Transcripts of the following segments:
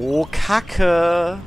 Oh, Kacke.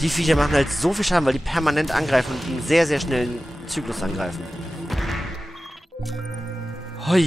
Die Viecher machen halt so viel Schaden, weil die permanent angreifen und einen sehr, sehr schnellen Zyklus angreifen. Hoi,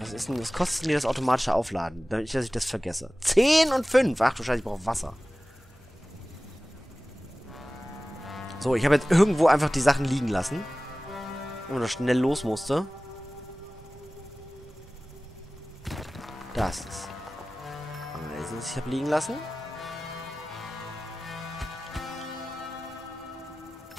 Was ist denn, was kostet denn das automatische Aufladen? Damit dass ich das vergesse. 10 und 5. Ach du Scheiße, ich brauche Wasser. So, ich habe jetzt irgendwo einfach die Sachen liegen lassen. Wenn man da schnell los musste. Das ist. Also, ich habe liegen lassen.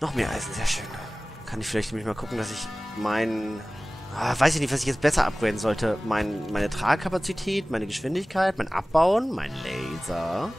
Noch mehr Eisen, sehr schön. Kann ich vielleicht nämlich mal gucken, dass ich mein... Ah, weiß ich nicht, was ich jetzt besser upgraden sollte. Mein, meine Tragkapazität, meine Geschwindigkeit, mein Abbauen, mein Laser.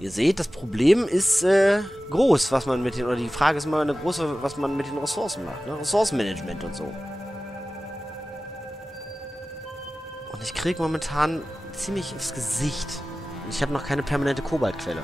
Ihr seht, das Problem ist äh, groß, was man mit den... Oder die Frage ist immer eine große, was man mit den Ressourcen macht. Ne? Ressourcenmanagement und so. Und ich kriege momentan ziemlich aufs Gesicht. Ich habe noch keine permanente Kobaltquelle.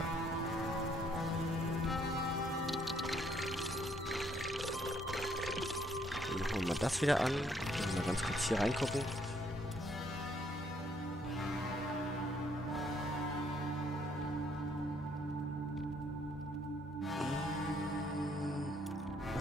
Dann machen wir mal das wieder an. Mal ganz kurz hier reingucken.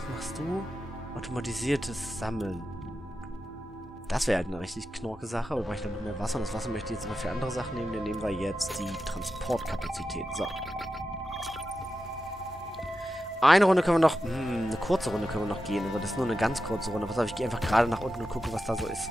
Was machst du? Automatisiertes Sammeln. Das wäre halt eine richtig knorke Sache, aber brauche ich dann noch mehr Wasser. Und das Wasser möchte ich jetzt immer für andere Sachen nehmen. Dann nehmen wir jetzt die Transportkapazität. So. Eine Runde können wir noch... Hm, eine kurze Runde können wir noch gehen. Aber das ist nur eine ganz kurze Runde. Pass auf, ich gehe einfach gerade nach unten und gucke, was da so ist.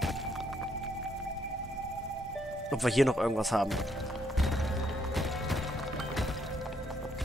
Ob wir hier noch irgendwas haben.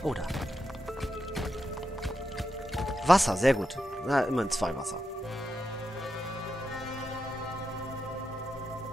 Oh, da. Wasser, sehr gut. Na, immerhin zwei Wasser.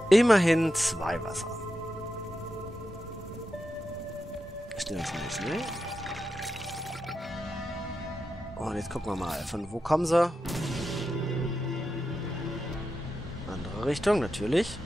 Immerhin zwei Wasser. Stellen uns mal schnell. Und jetzt gucken wir mal. Von wo kommen sie? Andere Richtung, natürlich.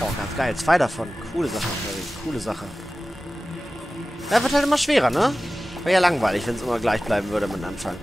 Oh, ganz geil. Zwei davon. Coole Sache, Coole Sache. Ja, wird halt immer schwerer, ne? Wäre ja langweilig, wenn es immer gleich bleiben würde am Anfang.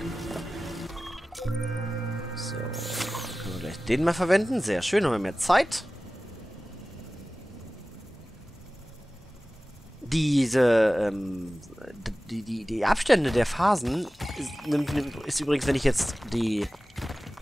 den mal verwenden. Sehr schön, haben wir mehr Zeit. Diese, ähm, die, die, die Abstände der Phasen ist, ist übrigens, wenn ich jetzt die,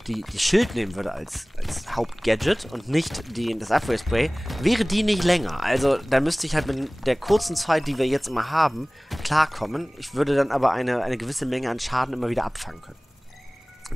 die, die Schild nehmen würde als, als Hauptgadget und nicht die, das Abwehrspray, wäre die nicht länger. Also, da müsste ich halt mit der kurzen Zeit, die wir jetzt immer haben, klarkommen. Ich würde dann aber eine, eine gewisse Menge an Schaden immer wieder abfangen können.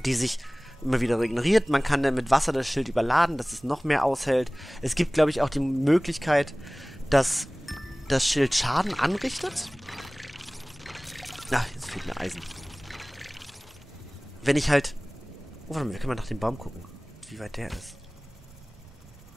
Die sich immer wieder regeneriert. Man kann dann mit Wasser das Schild überladen, dass es noch mehr aushält. Es gibt, glaube ich, auch die Möglichkeit, dass das Schild Schaden anrichtet. Ach, jetzt fehlt mir Eisen. Wenn ich halt... Oh, warte mal, wir können mal nach dem Baum gucken. Wie weit der ist.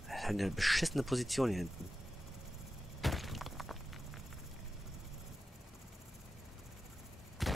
Er hat eine beschissene Position hier hinten.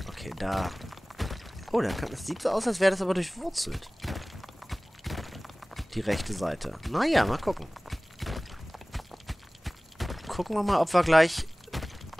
Okay, da. Oh, der kann, das sieht so aus, als wäre das aber durchwurzelt. Die rechte Seite. Naja, mal gucken. Gucken wir mal, ob wir gleich...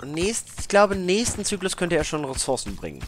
Nächst, ich glaube, nächsten Zyklus könnte er schon Ressourcen bringen.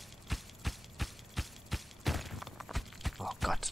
Oh Gott.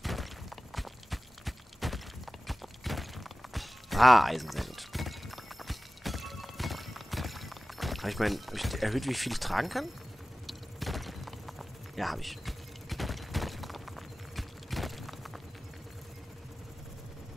Ah, Eisen, sehr gut. Habe ich mein... Hab ich erhöht, wie viel ich tragen kann? Ja, habe ich.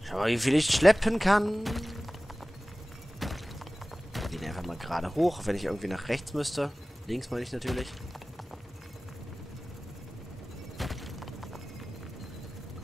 Schau mal, wie viel ich schleppen kann. Gehen einfach mal gerade hoch, wenn ich irgendwie nach rechts müsste. Links meine ich natürlich.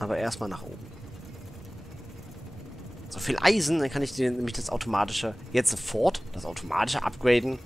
Aber erstmal nach oben. So viel Eisen, dann kann ich den, nämlich das automatische, jetzt sofort, das automatische Upgraden,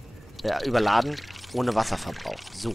äh, überladen, ohne Wasserverbrauch. So.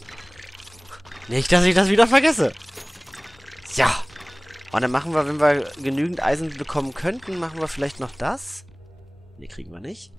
Nicht, dass ich das wieder vergesse. Ja. Und dann machen wir, wenn wir genügend Eisen bekommen könnten, machen wir vielleicht noch das. Ne, kriegen wir nicht.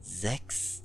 Sechs.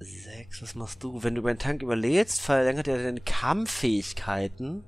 Sechs, was machst du? Wenn du über den Tank überlädst, verlängert er deine Kampffähigkeiten.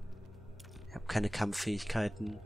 Ich habe keine Kampffähigkeiten.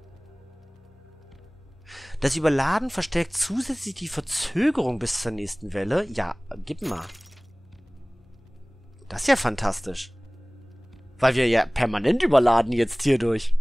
Das Überladen verstärkt zusätzlich die Verzögerung bis zur nächsten Welle. Ja, gib mal. Das ist ja fantastisch. Weil wir ja permanent überladen jetzt hierdurch.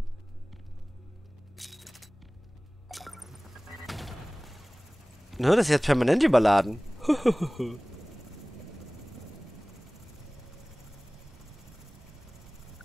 Ne, das ist jetzt permanent überladen.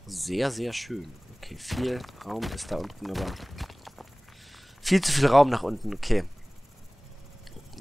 sehr, sehr schön. Okay, viel Raum ist da unten, aber... Viel zu viel Raum nach unten, okay.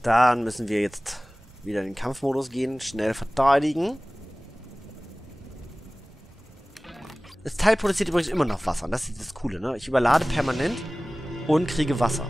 Dann müssen wir jetzt wieder in den Kampfmodus gehen, schnell verteidigen. Das Teil produziert übrigens immer noch Wasser. Und das ist das Coole, ne? Ich überlade permanent und kriege Wasser.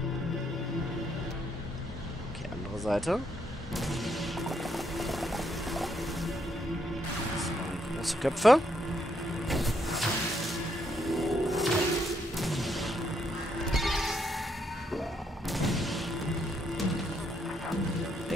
Okay, andere Seite. Zwei große Köpfe.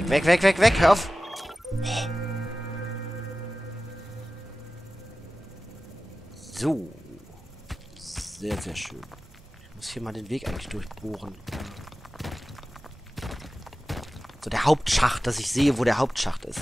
Weg, weg, weg, weg, hör auf! So. Sehr, sehr schön. Ich muss hier mal den Weg eigentlich durchbohren. So, der Hauptschacht, dass ich sehe, wo der Hauptschacht ist.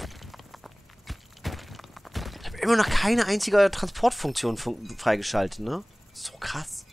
Ich habe immer noch keine einzige Transportfunktion fun freigeschaltet, ne? So krass.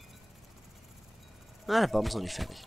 Na, der Baum ist noch nicht fertig.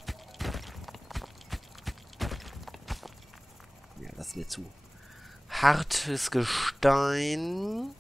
Lass mir zu. Hartes Gestein.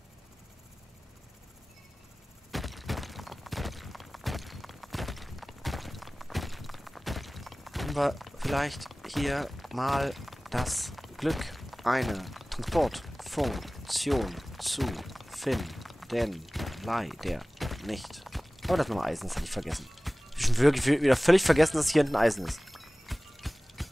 wir vielleicht hier mal das Glück, eine Transportfunktion zu finden. Leider nicht. Aber das nochmal Eisen, das hatte ich vergessen. Ich habe wirklich wieder völlig vergessen, dass hier hinten Eisen ist.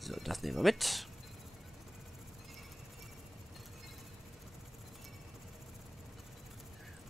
So, das nehmen wir mit.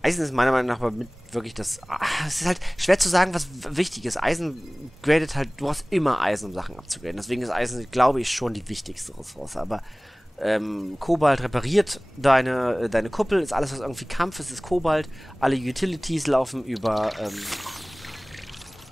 Eisen ist meiner Meinung nach mit wirklich das... Ah, es ist halt schwer zu sagen, was wichtig ist. Eisen gradet halt... Du hast immer Eisen, um Sachen abzugraden. Deswegen ist Eisen, glaube ich, schon die wichtigste Ressource. Aber ähm, Kobalt repariert deine, äh, deine Kuppel. Ist alles, was irgendwie Kampf ist, ist Kobalt. Alle Utilities laufen über... Ähm,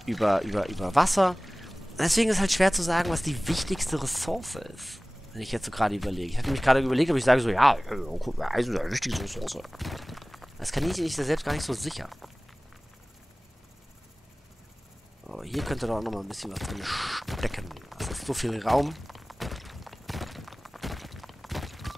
über, über, über Wasser. Deswegen ist halt schwer zu sagen, was die wichtigste Ressource ist. Wenn ich jetzt so gerade überlege. Ich hatte mich gerade überlegt, ob ich sage so, ja, Eisen ist eine wichtige Ressource. Das kann ich nicht selbst gar nicht so sicher. Aber hier könnte doch auch noch mal ein bisschen was drin stecken. Das ist so viel Raum.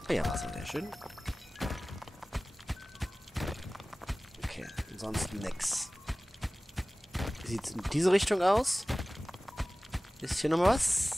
Oh ja, Wasser, sehr schön. Okay, ansonsten nix. Sieht in diese Richtung aus? Ist hier noch was?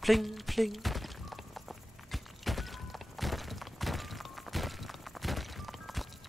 Pling, pling.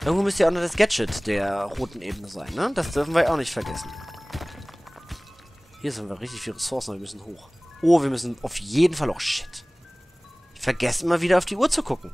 Irgendwo müsste ja auch noch das Gadget der roten Ebene sein, ne? Das dürfen wir auch nicht vergessen. Hier sind wir richtig viele Ressourcen, wir müssen hoch. Oh, wir müssen auf jeden Fall... Oh, shit. Ich vergesse immer wieder auf die Uhr zu gucken.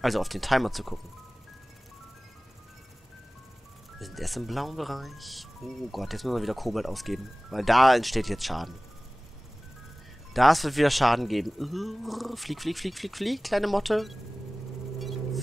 Also auf den Timer zu gucken. Wir sind erst im blauen Bereich. Oh Gott, jetzt müssen wir wieder Kobalt ausgeben. Weil da entsteht jetzt Schaden. Das wird wieder Schaden geben. Uh, flieg, flieg, flieg, flieg, flieg, kleine Motte.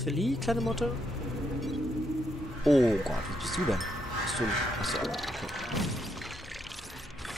Flieg, kleine Motte. Oh Gott, was bist du denn? Bist du... Du okay.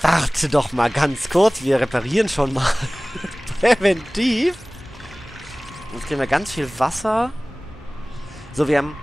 Warte doch mal ganz kurz. Wir reparieren schon mal. Präventiv. Jetzt kriegen wir ganz viel Wasser. So, wir haben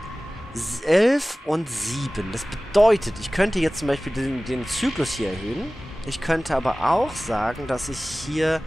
11 und 7. Das bedeutet, ich könnte jetzt zum Beispiel den, den Zyklus hier erhöhen. Ich könnte aber auch sagen, dass ich hier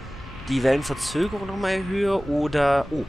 die Wellenverzögerung nochmal erhöhe oder... Oh,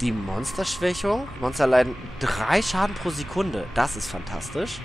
die Monsterschwächung. Monster leiden drei Schaden pro Sekunde. Das ist fantastisch.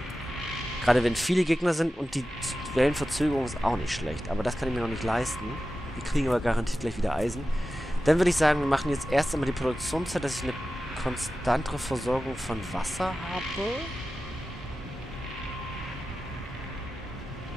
Gerade wenn viele Gegner sind und die Wellenverzögerung ist auch nicht schlecht. Aber das kann ich mir noch nicht leisten. Wir kriegen aber garantiert gleich wieder Eisen. Dann würde ich sagen, wir machen jetzt erst einmal die Produktionszeit, dass ich eine konstantere Versorgung von Wasser habe.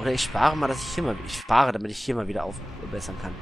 Oder ich spare mal, dass ich hier mal... Ich spare, damit ich hier mal wieder aufbessern kann.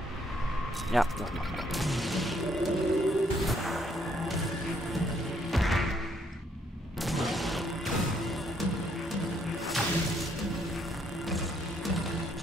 Ja, das machen wir.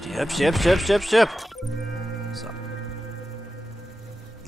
Stirb, stirb, stirb, stirb, stirb. So.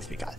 mir egal.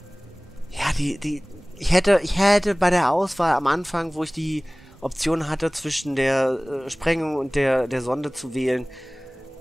Ja, die, die, ich hätte, ich hätte bei der Auswahl am Anfang, wo ich die Option hatte, zwischen der äh, Sprengung und der, der Sonde zu wählen,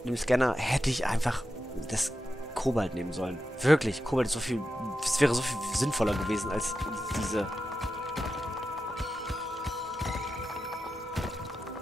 dem Scanner, hätte ich einfach das Kobalt nehmen sollen. Wirklich, Kobalt ist so viel, es wäre so viel sinnvoller gewesen als diese,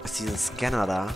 als diesen Scanner da.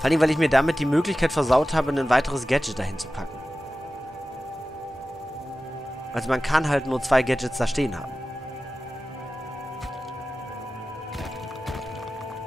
Vor allem, weil ich mir damit die Möglichkeit versaut habe, ein weiteres Gadget dahin zu packen. Also man kann halt nur zwei Gadgets da stehen haben.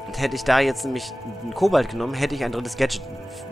Und hätte ich da jetzt nämlich einen Kobalt genommen, hätte ich ein drittes Gadget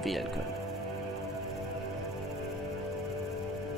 wählen können.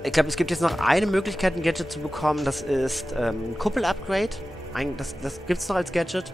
Ich glaube, es gibt jetzt noch eine Möglichkeit, ein Gadget zu bekommen. Das ist ähm, Kuppel-Upgrade. Das, das gibt es noch als Gadget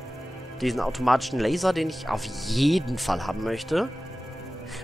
diesen automatischen Laser, den ich auf jeden Fall haben möchte.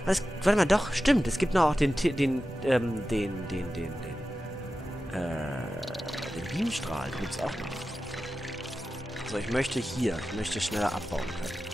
Was, warte mal, doch, stimmt. Es gibt noch auch den, den, ähm, den, den, den, den, äh, den Beamstrahl. Es auch noch. So, ich möchte hier, ich möchte schneller abbauen können.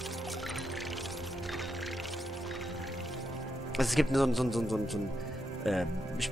Also es gibt so, so, so, so, so, so einen äh,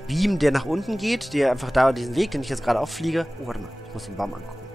Beam, der nach unten geht, der einfach da diesen Weg, den ich jetzt gerade auffliege. Oh, warte mal, ich muss den Baum angucken.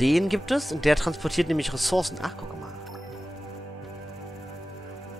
Den gibt es und der transportiert nämlich Ressourcen. Ach, guck mal.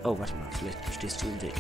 Oh, warte mal. Vielleicht stehst du im Weg.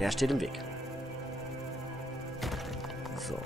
Der steht im Weg. So.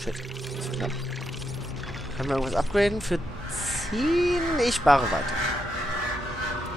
Shit. Können wir irgendwas upgraden? Für 10? Ich spare weiter.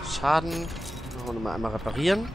Schaden. Wir nochmal einmal reparieren.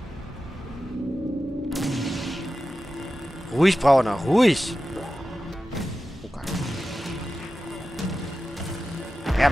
Ruhig, Brauner. Ruhig. Oh Gott. Ja,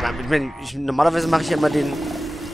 ich, normalerweise mache ich ja immer den,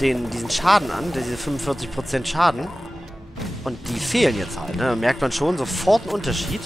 den, diesen Schaden an. Diese 45% Schaden. Und die fehlen jetzt halt. Ne? Da merkt man schon sofort einen Unterschied.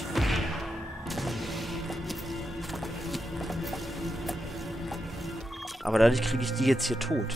Aber dadurch kriege ich die jetzt hier tot.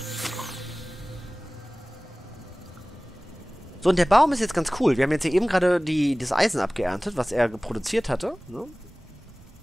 So, und der Baum ist jetzt ganz cool. Wir haben jetzt hier eben gerade die, das Eisen abgeerntet, was er produziert hatte. Ne?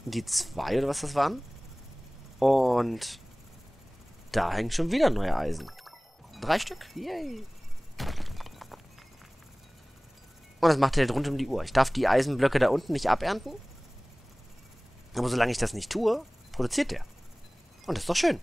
Die zwei oder was das waren. Und da hängt schon wieder neue Eisen. Drei Stück. Yay. Und das macht er halt rund um die Uhr. Ich darf die Eisenblöcke da unten nicht abernten. Aber solange ich das nicht tue, produziert der. Und das ist doch schön.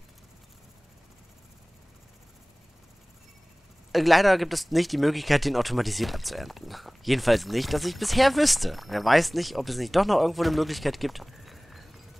Leider gibt es nicht die Möglichkeit, den automatisiert abzuernten. Jedenfalls nicht, dass ich bisher wüsste. Wer weiß nicht, ob es nicht doch noch irgendwo eine Möglichkeit gibt,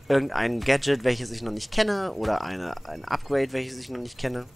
irgendein Gadget, welches ich noch nicht kenne, oder eine, ein Upgrade, welches ich noch nicht kenne.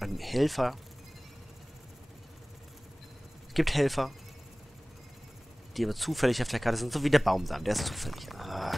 Ein Helfer. Es gibt Helfer, die aber zufällig auf der Karte sind, so wie der Baumsamen, der ist zufällig. Ah.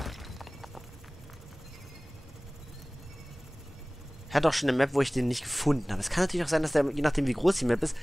Er hat auch schon eine Map, wo ich den nicht gefunden habe. Es kann natürlich auch sein, dass der, je nachdem wie groß die Map ist,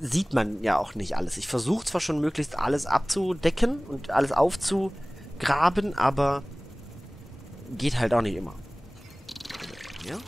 sieht man ja auch nicht alles. Ich versuche zwar schon möglichst alles abzudecken und alles aufzugraben, aber geht halt auch nicht immer. Ja?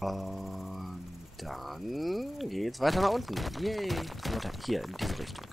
Und dann geht's weiter nach unten. Yay. Hier, in diese Richtung.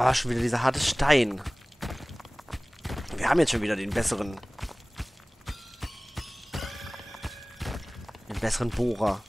Oh, schon wieder dieser harte Stein. Wir haben jetzt schon wieder den besseren... Den besseren Bohrer.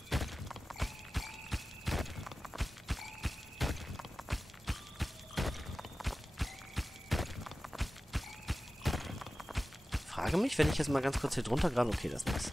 Frage mich, wenn ich jetzt mal ganz kurz hier drunter grabe. Okay, das ist nichts.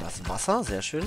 Das Wasser, sehr schön.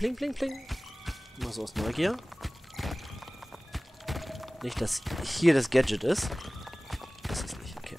Pling, pling, pling. Mal so aus Neugier. Nicht, dass hier das Gadget ist. Das ist nicht, okay.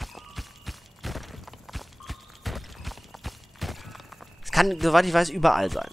Es kann, soweit ich weiß, überall sein.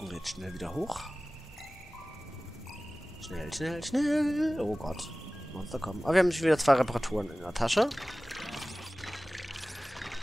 Und jetzt schnell wieder hoch. Schnell, schnell, schnell. Oh Gott. Monster kommen. Aber wir haben schon wieder zwei Reparaturen in der Tasche.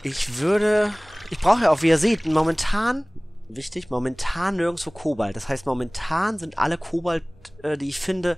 Ich würde... Ich brauche ja auch, wie ihr seht, momentan... Wichtig, momentan nirgendwo Kobalt. Das heißt, momentan sind alle Kobalt, äh, die ich finde,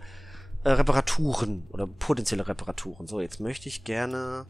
äh, Reparaturen. Oder potenzielle Reparaturen. So, jetzt möchte ich gerne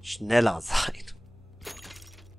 schneller sein.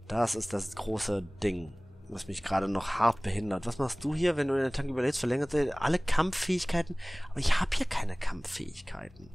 Das ist das große Ding, was mich gerade noch hart behindert. Was machst du hier, wenn du den Tank überlebst? Verlängert alle Kampffähigkeiten? Aber ich habe hier keine Kampffähigkeiten.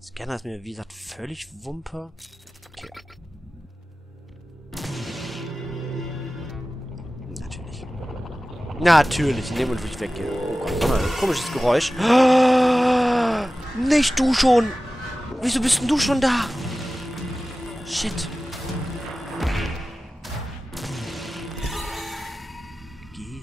Scanner ist mir, wie gesagt, völlig Wumpe. Okay. Natürlich. Natürlich, in dem Moment, wo ich weggehe. Oh Gott, warte mal, komisches Geräusch. Nicht du schon! Wieso bist denn du schon da? Shit.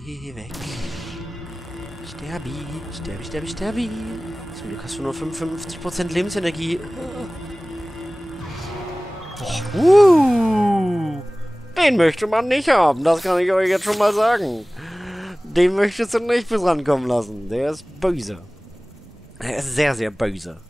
Geh weg. Sterbi, sterbi, sterbi, sterbi. Zum Glück hast du nur 55% Lebensenergie. Oh, uh, den möchte man nicht haben, das kann ich euch jetzt schon mal sagen. Den möchtest du nicht bis rankommen lassen. Der ist böse. Er ist sehr, sehr böse.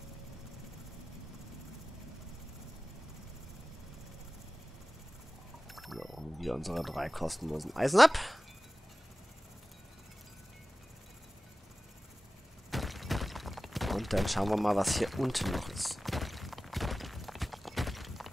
So, wieder unsere drei kostenlosen Eisen ab. Und dann schauen wir mal, was hier unten noch ist.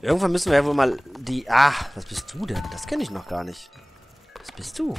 Irgendwann müssen wir ja wohl mal die... Ah, was bist du denn? Das kenne ich noch gar nicht. Was bist du?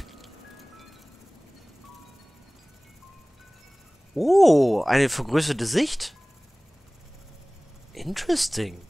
Oh, eine vergrößerte Sicht. Interesting.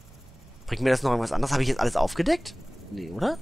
Bringt mir das noch irgendwas anderes? Habe ich jetzt alles aufgedeckt? Nee, oder?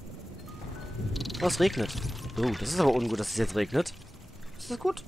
Oh, es regnet. Oh, das ist aber ungut, dass es jetzt regnet. Ist das gut?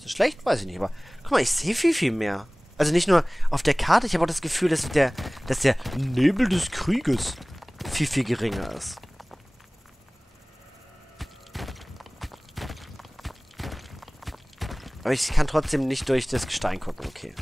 Ist das schlecht? Weiß ich nicht, aber... Guck mal, ich sehe viel, viel mehr. Also nicht nur auf der Karte, ich habe auch das Gefühl, dass der, dass der Nebel des Krieges viel, viel geringer ist. Aber ich kann trotzdem nicht durch das Gestein gucken, okay.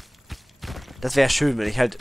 Das wäre schön, wenn ich halt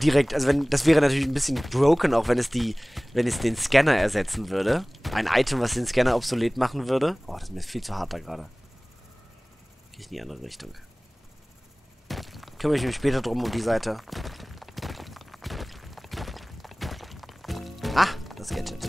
direkt, also wenn, das wäre natürlich ein bisschen broken, auch wenn es die, wenn es den Scanner ersetzen würde. Ein Item, was den Scanner obsolet machen würde. Oh, das ist mir viel zu hart da gerade. Gehe ich in die andere Richtung. Kümmere ich mich später drum um die Seite. Ah, das Gadget.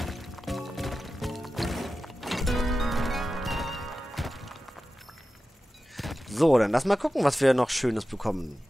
So, dann lass mal gucken, was wir noch Schönes bekommen.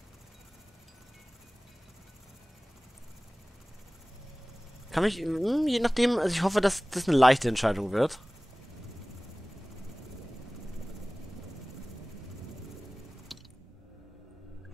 Kann mich, hm, je nachdem, also ich hoffe, dass das eine leichte Entscheidung wird.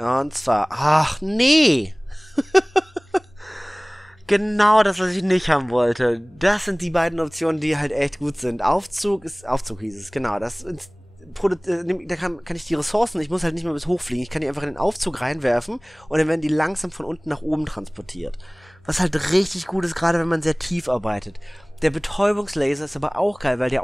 Und zwar, ach nee. genau das, was ich nicht haben wollte. Das sind die beiden Optionen, die halt echt gut sind. Aufzug ist, Aufzug hieß es, genau. Das äh, da kann, kann ich die Ressourcen, ich muss halt nicht mehr bis hochfliegen, ich kann die einfach in den Aufzug reinwerfen und dann werden die langsam von unten nach oben transportiert. Was halt richtig gut ist, gerade wenn man sehr tief arbeitet. Der Betäubungslaser ist aber auch geil, weil der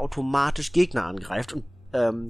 automatisch Gegner angreift und ähm,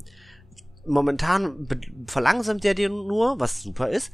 momentan verlangsamt der den nur, was super ist.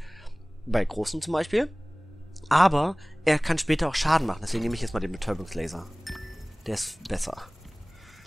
Bei großen zum Beispiel. Aber er kann später auch Schaden machen. Deswegen nehme ich jetzt mal den Betäubungslaser. Der ist besser.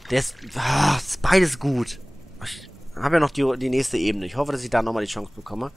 Der ist, ah, ist beides gut. Ich habe ja noch die, die nächste Ebene. Ich hoffe, dass ich da nochmal die Chance bekomme.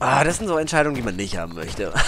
Ah, das sind so Entscheidungen, die man nicht haben möchte.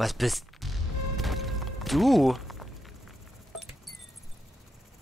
Was bist du?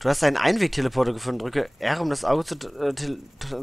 Du hast einen Einweg-Teleporter gefunden. Drücke R, um das Auge zu äh,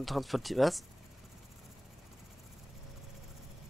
transportieren. Was?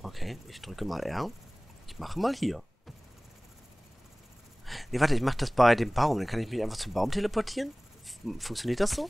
Okay, ich drücke mal R. Ich mache mal hier. Ne, warte, ich mache das bei dem Baum. Dann kann ich mich einfach zum Baum teleportieren. F funktioniert das so?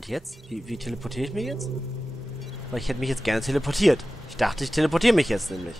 Und jetzt? Wie, wie teleportiere ich mich jetzt? Weil ich hätte mich jetzt gerne teleportiert. Ich dachte, ich teleportiere mich jetzt nämlich.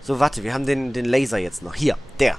So, warte, wir haben den, den Laser jetzt noch. Hier, der.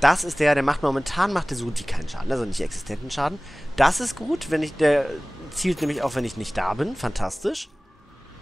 Das ist der, der macht momentan, macht der so gut wie keinen Schaden, also nicht existenten Schaden. Das ist gut, wenn ich, der zielt nämlich auch, wenn ich nicht da bin. Fantastisch.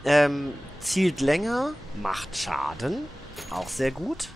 Ähm, zielt länger, macht Schaden. Auch sehr gut.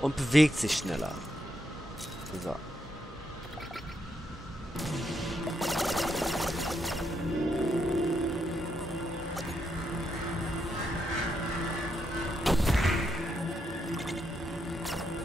Und bewegt sich schneller. So.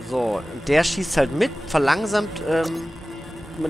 So, der schießt halt mit, verlangsamt ähm,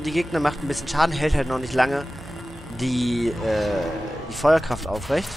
die Gegner, macht ein bisschen Schaden, hält halt noch nicht lange die, äh, die Feuerkraft aufrecht.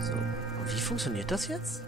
So, wie funktioniert das jetzt?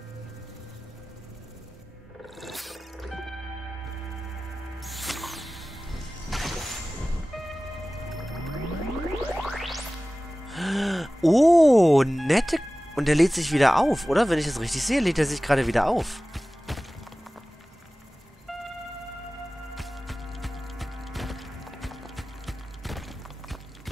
Und der lädt sich wieder auf, oder? Wenn ich das richtig sehe, lädt er sich gerade wieder auf.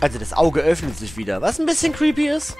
Also das Auge öffnet sich wieder, was ein bisschen creepy ist.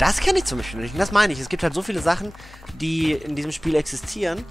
Das kenne ich zum Beispiel nicht. Und das meine ich. Es gibt halt so viele Sachen, die in diesem Spiel existieren,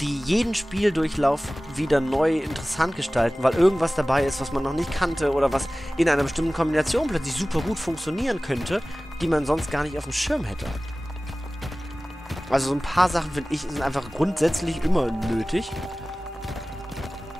die jeden Spieldurchlauf wieder neu interessant gestalten, weil irgendwas dabei ist, was man noch nicht kannte oder was in einer bestimmten Kombination plötzlich super gut funktionieren könnte, die man sonst gar nicht auf dem Schirm hätte. Also so ein paar Sachen, finde ich, sind einfach grundsätzlich immer nötig.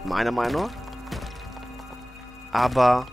Meiner Meinung. Aber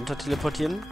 runter teleportieren.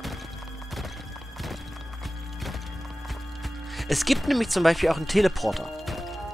Es gibt nämlich zum Beispiel auch einen Teleporter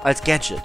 als Gadget,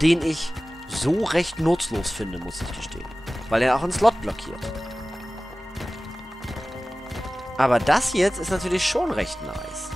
den ich so recht nutzlos finde, muss ich gestehen, weil er auch einen Slot blockiert. Aber das jetzt ist natürlich schon recht nice.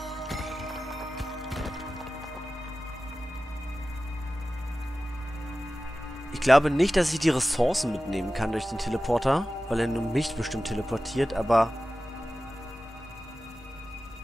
Ich glaube nicht, dass ich die Ressourcen mitnehmen kann durch den Teleporter, weil er nur mich bestimmt teleportiert, aber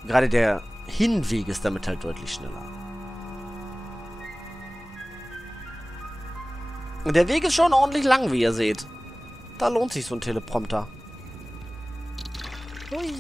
gerade der Hinweg ist damit halt deutlich schneller. Und der Weg ist schon ordentlich lang, wie ihr seht. Da lohnt sich so ein Teleprompter. Hui.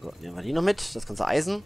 So, nehmen wir die noch mit. Das ganze Eisen.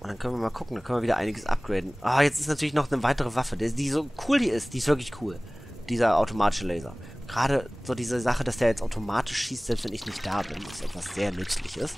Und dann können wir mal gucken. Dann können wir wieder einiges upgraden. Ah, jetzt ist natürlich noch eine weitere Waffe. Die, so cool die ist. Die ist wirklich cool. Dieser automatische Laser gerade so diese Sache, dass der jetzt automatisch schießt, selbst wenn ich nicht da bin, ist etwas sehr Nützliches.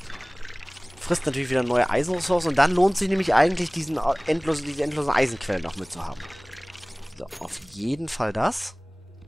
Frisst natürlich wieder neue Eisenressourcen und dann lohnt sich nämlich eigentlich, diesen endlosen, diese endlosen Eisenquellen noch mitzuhaben. So, auf jeden Fall das.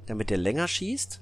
Damit der länger schießt.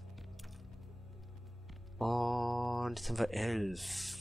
Und jetzt haben wir elf.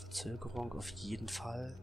Verzögerung auf jeden Fall.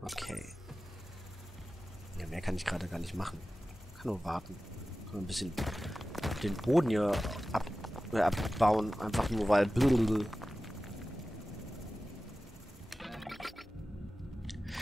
Okay. Ja, mehr kann ich gerade gar nicht machen. Kann nur warten. Kann ein bisschen den Boden hier ab, äh, abbauen. Einfach nur weil... Blablabla.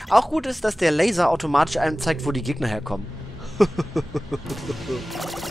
Auch gut ist, dass der Laser automatisch einem zeigt, wo die Gegner herkommen.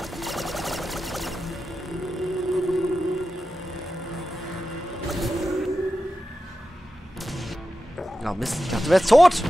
oh Mist, ich dachte, du wärst tot!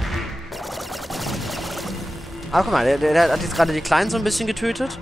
Ah, guck mal, der, der hat jetzt gerade die Kleinen so ein bisschen getötet.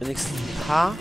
Wenigstens ein paar.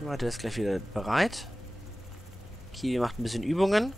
So. Der ist gleich wieder bereit. Kiwi macht ein bisschen Übungen.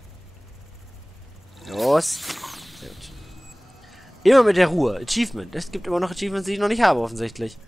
Los. Gut. Immer mit der Ruhe. Achievement. Es gibt immer noch Achievements, die ich noch nicht habe, offensichtlich.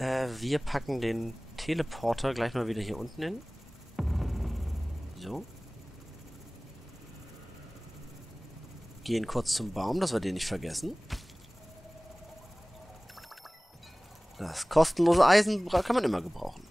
Äh, wir packen den Teleporter gleich mal wieder hier unten hin. So. Gehen kurz zum Baum, dass wir den nicht vergessen. Das kostenlose Eisen kann man immer gebrauchen.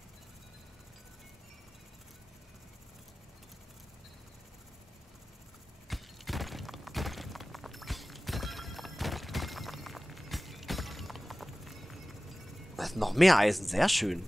Noch mehr Eisen, sehr schön.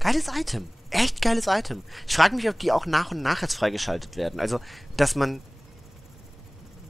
Geiles Item echt geiles Item. Ich frage mich, ob die auch nach und nach jetzt freigeschaltet werden. Also, dass man...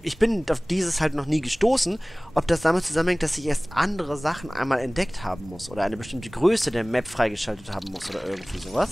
Ich bin auf dieses halt noch nie gestoßen, ob das damit zusammenhängt, dass ich erst andere Sachen einmal entdeckt haben muss oder eine bestimmte Größe der Map freigeschaltet haben muss oder irgendwie sowas.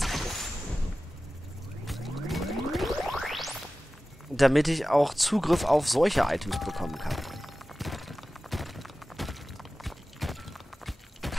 Damit ich auch Zugriff auf solche Items bekommen kann.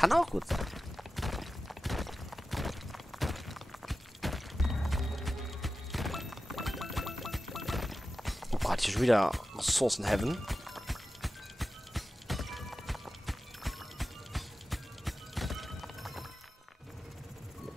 Kann auch gut sein. Oh Gott, hier schon wieder Ressourcen Heaven.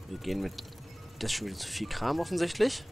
Wir gehen mit... Das ist schon wieder zu viel Kram offensichtlich.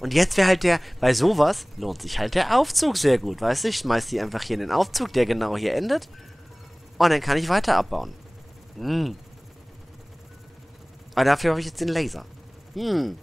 Und jetzt wäre halt der, bei sowas lohnt sich halt der Aufzug sehr gut, weißt du? Ich schmeiß die einfach hier in den Aufzug, der genau hier endet. Und dann kann ich weiter abbauen. Hm. Aber dafür habe ich jetzt den Laser. Hm.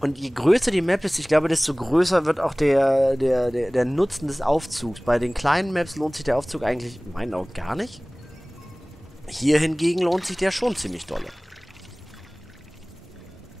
Und je größer die Map ist, ich glaube, desto größer wird auch der, der, der, der Nutzen des Aufzugs. Bei den kleinen Maps lohnt sich der Aufzug eigentlich in meinen Augen gar nicht. Hier hingegen lohnt sich der schon ziemlich dolle.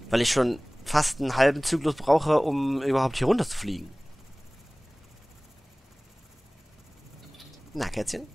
Weil ich schon fast einen halben Zyklus brauche, um überhaupt hier runter zu fliegen. Na, Kätzchen?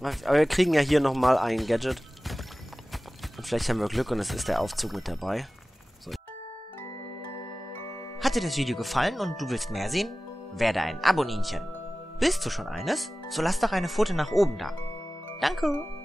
Aber wir kriegen ja hier nochmal ein Gadget. Und vielleicht haben wir Glück und es ist der Aufzug mit dabei. So. Hat dir das Video gefallen und du willst mehr sehen? Werde ein Aboninchen. Bist du schon eines? So lass doch eine Pfote nach oben da. Danke!